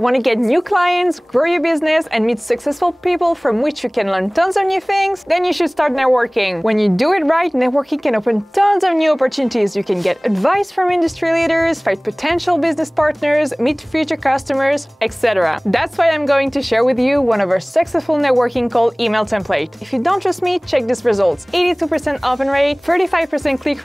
Want to get new clients, grow your business, and meet successful people from which you can learn tons of new things? Then you should start networking. When you do it right, networking can open tons of new opportunities. You can get advice from industry leaders, find potential business partners, meet future customers, etc. That's why I'm going to share with you one of our successful networking cold email template. If you don't trust me, check these results. 82% open rate, 35% click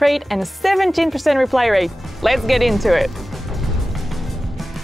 rate, and a 17% reply rate. Let's get into it.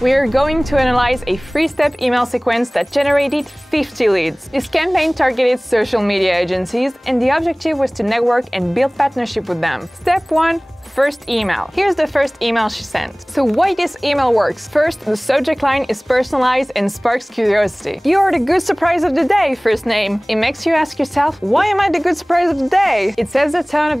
We are going to analyze a three-step email sequence that generated 50 leads. This campaign targeted social media agencies, and the objective was to network and build partnership with them. Step 1 first email. Here's the first email she sent. So why this email works? First, the subject line is personalized and sparks curiosity. You are the good surprise of the day, first name. It makes you ask yourself, why am I the good surprise of the day? It sets the tone of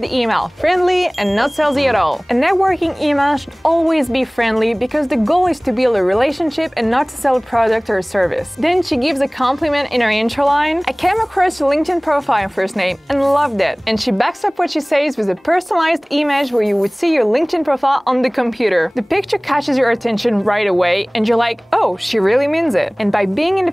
the email, friendly and not salesy at all. A networking email should always be friendly because the goal is to build a relationship and not to sell a product or a service. Then she gives a compliment in her intro line. I came across your LinkedIn profile first name and loved it. And she backs up what she says with a personalized image where you would see your LinkedIn profile on the computer. The picture catches your attention right away, and you're like, oh, she really means it. And by being in the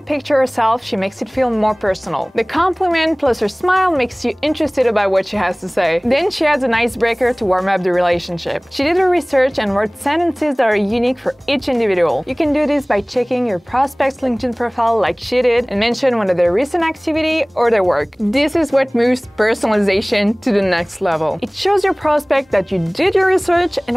picture herself, she makes it feel more personal. The compliment plus her smile makes you interested about what she has to say. Then she adds an icebreaker to warm up the relationship. She did her research and wrote sentences that are unique for each individual. You can do this by checking your prospect's LinkedIn profile like she did and mention one of their recent activity or their work. This is what moves personalization to the next level. It shows your prospect that you did your research and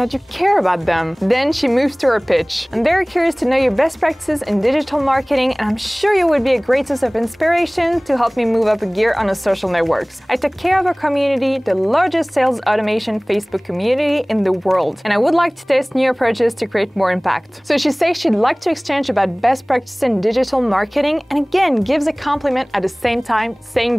that you care about them. Then she moves to her pitch. I'm very curious to know your best practices in digital marketing and I'm sure you would be a great source of inspiration to help me move up a gear on the social networks. I take care of our community, the largest sales automation Facebook community in the world, and I would like to test new approaches to create more impact. So she says she'd like to exchange about best practices in digital marketing and again gives a compliment at the same time, saying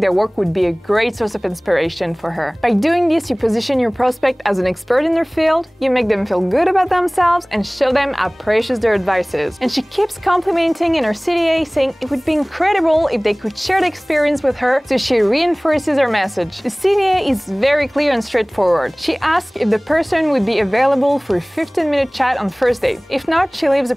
their work would be a great source of inspiration for her. By doing this, you position your prospect as an expert in their field, you make them feel good about themselves and show them how precious their advice is. And she keeps complimenting in her CTA saying it would be incredible if they could share the experience with her, so she reinforces her message. The CTA is very clear and straightforward. She asks if the person would be available for a 15-minute chat on Thursday. If not, she leaves the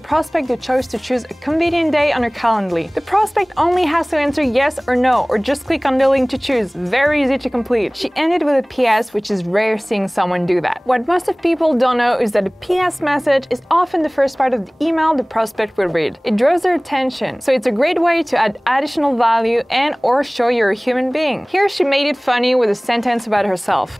prospect the choice to choose a convenient day on her Calendly. The prospect only has to answer yes or no, or just click on the link to choose. Very easy to complete. She ended with a PS, which is rare seeing someone do that. What most of people don't know is that a PS message is often the first part of the email the prospect will read. It draws their attention, so it's a great way to add additional value and or show you're a human being. Here she made it funny with a sentence about herself.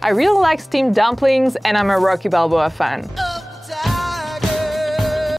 I really like steamed dumplings and I'm a Rocky Balboa fan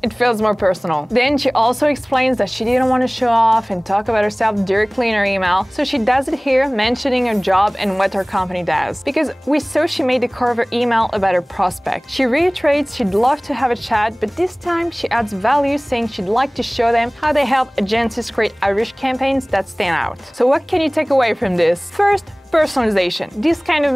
it feels more personal. Then she also explains that she didn't want to show off and talk about herself directly in her email, so she does it here, mentioning her job and what her company does. Because we saw she made the core of her email about her prospect. She reiterates she'd love to have a chat, but this time she adds value saying she'd like to show them how they help agencies create Irish campaigns that stand out. So what can you take away from this? First, personalization. This kind of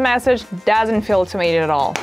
message doesn't feel automated at all.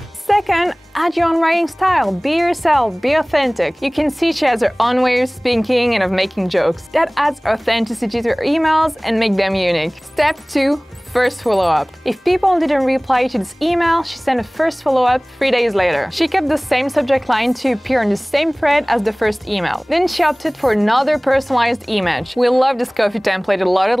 Second, add your own writing style. Be yourself, be authentic. You can see she has her own way of speaking and of making jokes. That adds authenticity to her emails and make them unique. Step 2 first follow-up. If people didn't reply to this email, she sent a first follow-up three days later. She kept the same subject line to appear on the same thread as the first email. Then she opted for another personalized image. We love this coffee template a lot at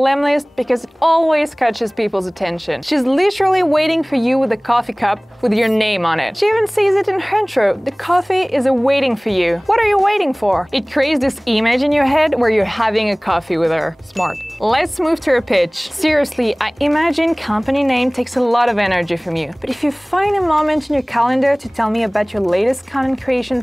Lemlist because it always catches people's attention. She's literally waiting for you with a coffee cup with your name on it. She even says it in intro, the coffee is waiting for you. What are you waiting for? It creates this image in your head where you're having a coffee with her. Smart. Let's move to her pitch. Seriously, I imagine company name takes a lot of energy from you. But if you find a moment in your calendar to tell me about your latest content creation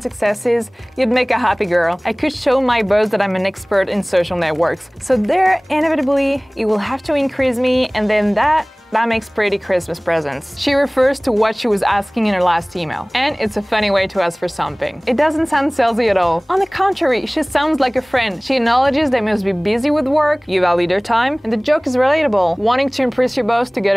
successes, you'd make a happy girl. I could show my boss that I'm an expert in social networks. So there, inevitably, it will have to increase me, and then that that makes pretty Christmas presents. She refers to what she was asking in her last email. And it's a funny way to ask for something. It doesn't sound salesy at all. On the contrary, she sounds like a friend. She acknowledges they must be busy with work, you value their time, and the joke is relatable, wanting to impress your boss to get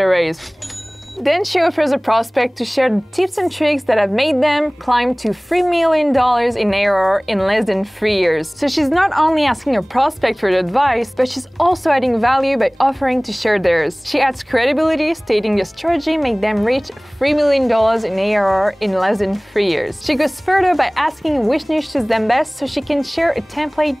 a raise. Then she offers a prospect to share the tips and tricks that have made them climb to $3 million in ARR in less than three years. So she's not only asking her prospect for advice, but she's also adding value by offering to share theirs. She adds credibility, stating the strategy made them reach $3 million in ARR in less than three years. She goes further by asking which niche suits them best so she can share a template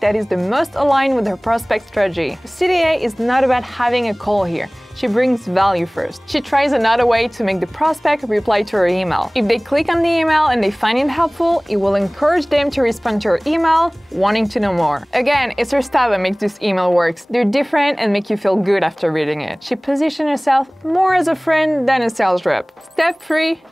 that is the most aligned with her prospect strategy. CTA is not about having a call here she brings value first. She tries another way to make the prospect reply to her email. If they click on the email and they find it helpful, it will encourage them to respond to her email, wanting to know more. Again, it's her style that makes this email works. They're different and make you feel good after reading it. She positions herself more as a friend than a sales rep. Step 3.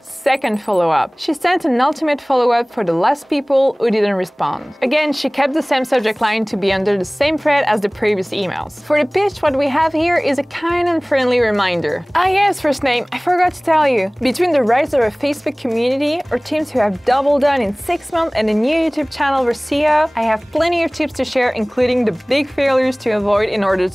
Second follow-up. She sent an ultimate follow-up for the last people who didn't respond. Again, she kept the same subject line to be under the same thread as the previous emails. For the pitch, what we have here is a kind and friendly reminder. Ah yes, first name, I forgot to tell you. Between the rise of a Facebook community or teams who have doubled down in six months and a new YouTube channel for SEO, I have plenty of tips to share, including the big failures to avoid in order to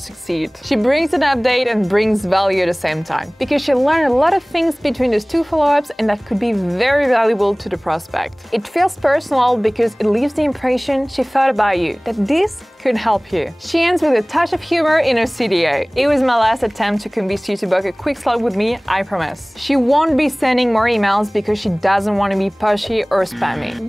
succeed. She brings an update and brings value at the same time, because she learned a lot of things between those two follow-ups and that could be very valuable to the prospect. It feels personal because it leaves the impression she thought about you, that this could help you. She ends with a touch of humor in her CTA. It was my last attempt to convince you to book a quick slot with me, I promise. She won't be sending more emails because she doesn't want to be pushy or spammy.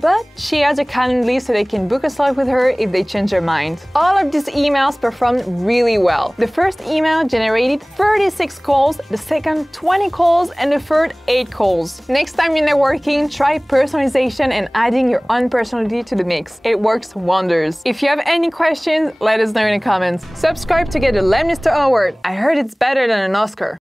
But she has a calendar so they can book a slot with her if they change their mind. All of these emails performed really well. The first email generated 36 calls, the second 20 calls, and the third 8 calls. Next time you're networking, try personalization and adding your own personality to the mix. It works wonders. If you have any questions, questions, let us know in the comments. Subscribe to get the Lemnister Award. I heard it's better than an Oscar.